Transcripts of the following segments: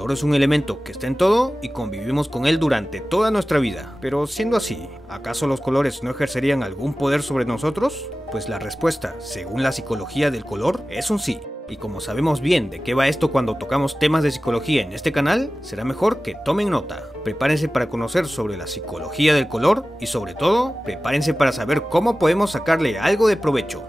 color es un elemento que está en todo y convivimos con él durante toda nuestra vida. Pero siendo así, ¿acaso los colores no ejercerían algún poder sobre nosotros? Pues la respuesta, según la psicología del color, es un sí. Y como sabemos bien de qué va esto cuando tocamos temas de psicología en este canal, será mejor que tomen nota. Prepárense para conocer sobre la psicología del color y sobre todo, prepárense para saber cómo podemos sacarle algo de provecho.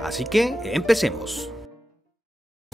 Así que, empecemos.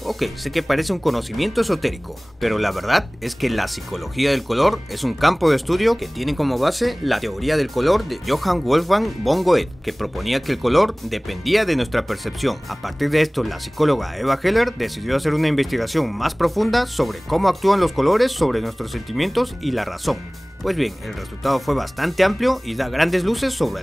Ok, sé que parece un conocimiento esotérico, pero la verdad es que la psicología del color es un campo de estudio que tiene como base la teoría del color de Johann Wolfgang von Goethe, que proponía que el color dependía de nuestra percepción. A partir de esto, la psicóloga Eva Heller decidió hacer una investigación más profunda sobre cómo actúan los colores sobre nuestros sentimientos y la razón. Pues bien, el resultado fue bastante amplio y da grandes luces sobre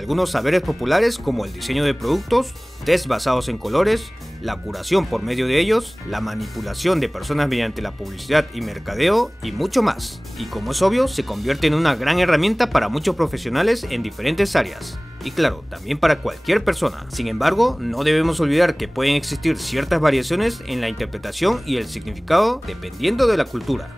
algunos saberes populares como el diseño de productos, test basados en colores, la curación por medio de ellos, la manipulación de personas mediante la publicidad y mercadeo y mucho más. Y como es obvio, se convierte en una gran herramienta para muchos profesionales en diferentes áreas y claro, también para cualquier persona. Sin embargo, no debemos olvidar que pueden existir ciertas variaciones en la interpretación y el significado dependiendo de la cultura.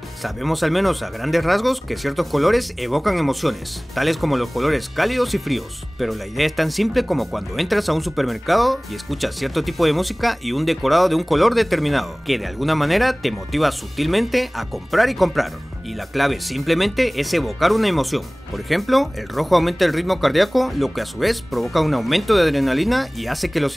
Sabemos al menos a grandes rasgos que ciertos colores evocan emociones, tales como los colores cálidos y fríos, pero la idea es tan simple como cuando entras a un supermercado y escuchas cierto tipo de música y un decorado de un color determinado, que de alguna manera te motiva sutilmente a comprar y comprar. Y la clave simplemente es evocar una emoción. Por ejemplo, el rojo aumenta el ritmo cardíaco, lo que a su vez provoca un aumento de adrenalina y hace que los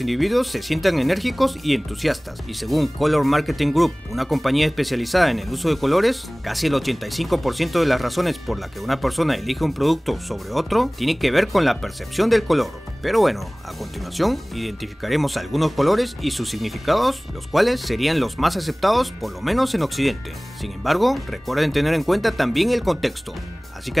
individuos se sientan enérgicos y entusiastas. Y según Color Marketing Group, una compañía especializada en el uso de colores, casi el 85% de las razones por las que una persona elige un producto sobre otro tiene que ver con la percepción del color. Pero bueno, a continuación identificaremos algunos colores y sus significados, los cuales serían los más aceptados por lo menos en Occidente. Sin embargo, recuerden tener en cuenta también el contexto. Así que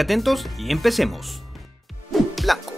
atentos y empecemos. Blanco.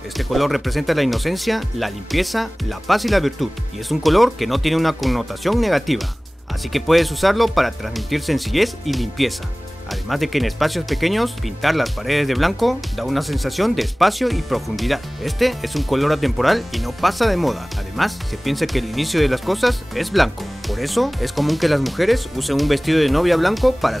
Este color representa la inocencia, la limpieza, la paz y la virtud, y es un color que no tiene una connotación negativa, así que puedes usarlo para transmitir sencillez y limpieza. Además de que en espacios pequeños, pintar las paredes de blanco da una sensación de espacio y profundidad. Este es un color atemporal y no pasa de moda. Además, se piensa que el inicio de las cosas es blanco. Por eso, es común que las mujeres usen un vestido de novia blanco para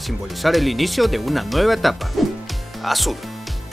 simbolizar el inicio de una nueva etapa. Azul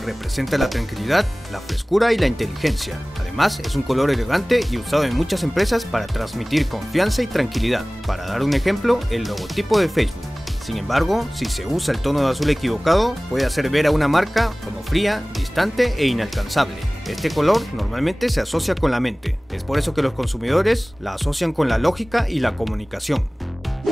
representa la tranquilidad, la frescura y la inteligencia. Además, es un color elegante y usado en muchas empresas para transmitir confianza y tranquilidad. Para dar un ejemplo, el logotipo de Facebook. Sin embargo, si se usa el tono de azul equivocado, puede hacer ver a una marca como fría, distante e inalcanzable. Este color normalmente se asocia con la mente, es por eso que los consumidores la asocian con la lógica y la comunicación.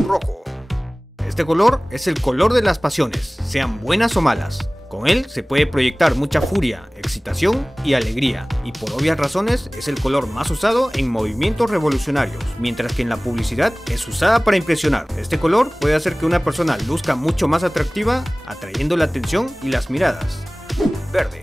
Rojo. Este color es el color de las pasiones, sean buenas o malas. Con él se puede proyectar mucha furia, excitación y alegría, y por obvias razones es el color más usado en movimientos revolucionarios, mientras que en la publicidad es usada para impresionar. Este color puede hacer que una persona luzca mucho más atractiva, atrayendo la atención y las miradas. Verde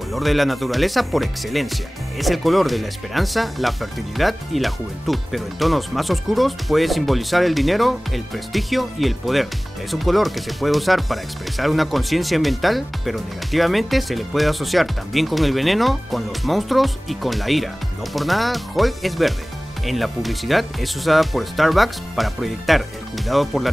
color de la naturaleza por excelencia. Es el color de la esperanza, la fertilidad y la juventud, pero en tonos más oscuros puede simbolizar el dinero, el prestigio y el poder. Es un color que se puede usar para expresar una conciencia ambiental, pero negativamente se le puede asociar también con el veneno, con los monstruos y con la ira. No por nada, Hulk es verde. En la publicidad es usada por Starbucks para proyectar el cuidado por la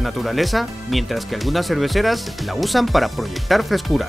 naturaleza, mientras que algunas cerveceras la usan para proyectar frescura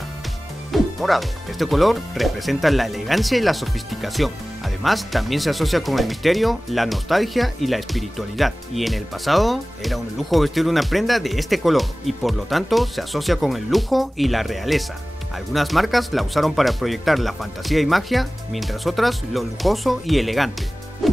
morado. Este color representa la elegancia y la sofisticación. Además, también se asocia con el misterio, la nostalgia y la espiritualidad. Y en el pasado era un lujo vestir una prenda de este color y por lo tanto se asocia con el lujo y la realeza. Algunas marcas la usaron para proyectar la fantasía y magia, mientras otras lo lujoso y elegante.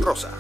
Rosa.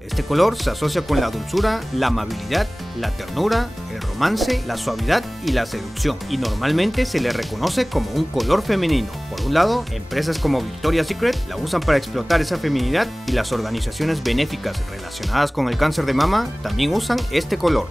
Este color se asocia con la dulzura, la amabilidad, la ternura, el romance, la suavidad y la seducción, y normalmente se le reconoce como un color femenino. Por un lado, empresas como Victoria's Secret la usan para explotar esa feminidad y las organizaciones benéficas relacionadas con el cáncer de mama también usan este color.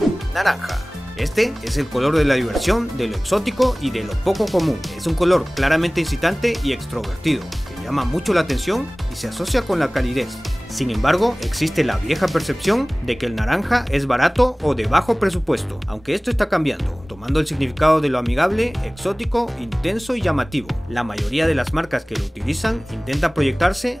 Naranja. Este es el color de la diversión, de lo exótico y de lo poco común. Es un color claramente incitante y extrovertido, llama mucho la atención y se asocia con la calidez. Sin embargo, existe la vieja percepción de que el naranja es barato o de bajo presupuesto, aunque esto está cambiando, tomando el significado de lo amigable, exótico, intenso y llamativo. La mayoría de las marcas que lo utilizan intentan proyectarse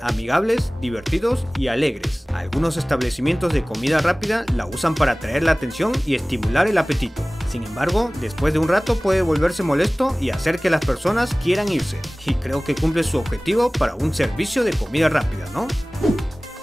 amigables, divertidos y alegres. Algunos establecimientos de comida rápida la usan para atraer la atención y estimular el apetito. Sin embargo, después de un rato puede volverse molesto y hacer que las personas quieran irse. Y creo que cumple su objetivo para un servicio de comida rápida, ¿no?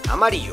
Amarillo.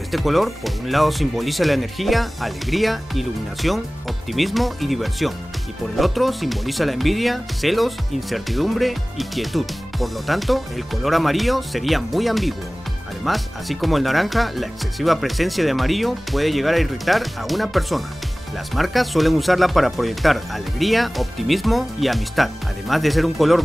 Este color por un lado simboliza la energía, alegría, iluminación, optimismo y diversión, y por el otro simboliza la envidia, celos, incertidumbre y quietud. Por lo tanto, el color amarillo sería muy ambiguo. Además, así como el naranja, la excesiva presencia de amarillo puede llegar a irritar a una persona. Las marcas suelen usarla para proyectar alegría, optimismo y amistad, además de ser un color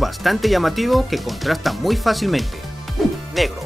bastante llamativo que contrasta muy fácilmente. Negro.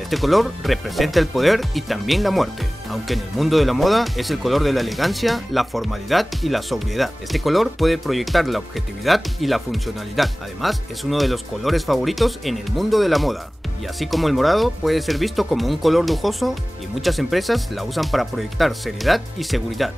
Este color representa el poder y también la muerte, aunque en el mundo de la moda es el color de la elegancia, la formalidad y la sobriedad. Este color puede proyectar la objetividad y la funcionalidad, además es uno de los colores favoritos en el mundo de la moda. Y así como el morado puede ser visto como un color lujoso y muchas empresas la usan para proyectar seriedad y seguridad.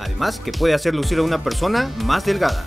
Además que puede hacer lucir a una persona más delgada.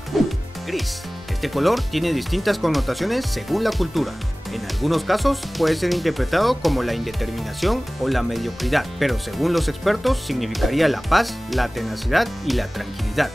Gris. Este color tiene distintas connotaciones según la cultura. En algunos casos puede ser interpretado como la indeterminación o la mediocridad, pero según los expertos significaría la paz, la tenacidad y la tranquilidad.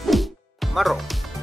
Marrón.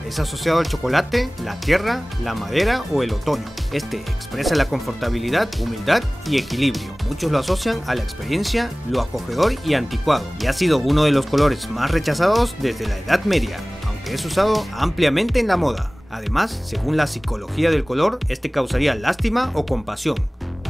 Es asociado al chocolate, la tierra, la madera o el otoño. Este expresa la confortabilidad, humildad y equilibrio. Muchos lo asocian a la experiencia, lo acogedor y anticuado, y ha sido uno de los colores más rechazados desde la Edad Media, aunque es usado ampliamente en la moda. Además, según la psicología del color, este causaría lástima o compasión.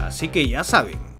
Así que ya saben.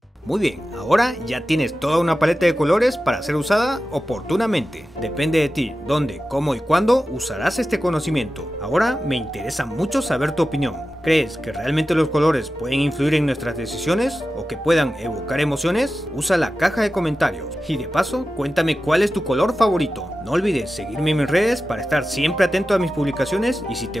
Muy bien, ahora ya tienes toda una paleta de colores para ser usada oportunamente. Depende de ti dónde, cómo y cuándo usarás este conocimiento. Ahora me interesa mucho saber tu opinión. ¿Crees que realmente los colores pueden influir en nuestras decisiones o que puedan evocar emociones? Usa la caja de comentarios. Y de paso, cuéntame cuál es tu color favorito. No olvides seguirme en mis redes para estar siempre atento a mis publicaciones y si te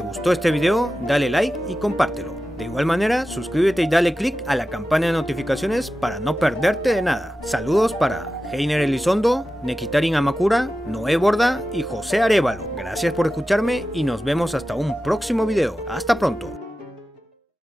gustó este video, dale like y compártelo. De igual manera, suscríbete y dale click a la campana de notificaciones para no perderte de nada. Saludos para Heiner Elizondo, Nekitarin Amakura, Noé Borda y José Arevalo. Gracias por escucharme y nos vemos hasta un próximo video. Hasta pronto.